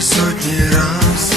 сотни раз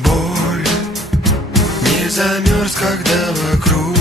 боль. Не замерз, когда вокруг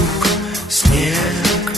снег.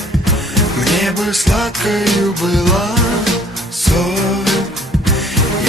Мне бы сладкою была соль.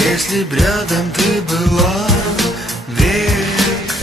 Если б рядом ты была век.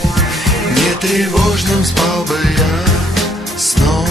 Не тревожным спал бы я сном.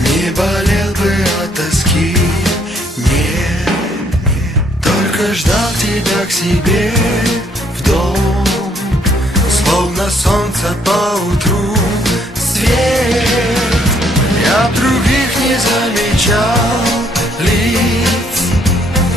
Не болел бы от тоски, Только ждал тебя к себе в дом. Словно солнце по утру свет Я других не замечал лиц.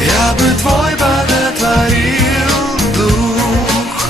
Я бы твой боготворил дух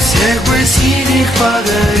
Всех бы синих подарил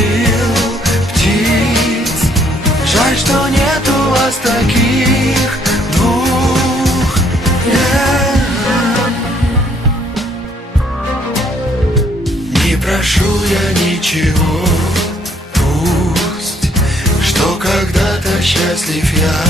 счастлив я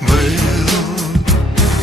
был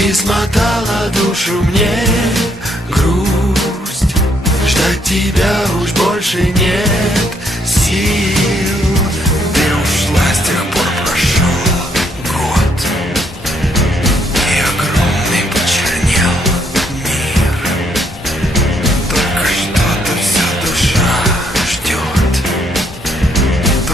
И смотала душу мне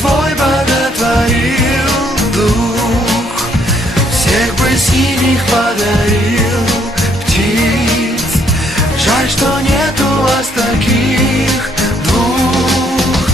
твой боготворил дух, Всех бы синих подарил птиц. Жаль, что нет у вас таких двух.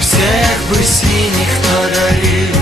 Всех бы синих подарил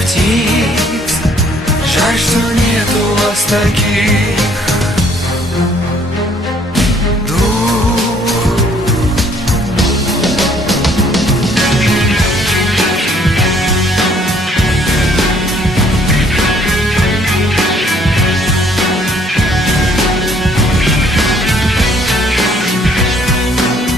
птиц. Жаль, что таких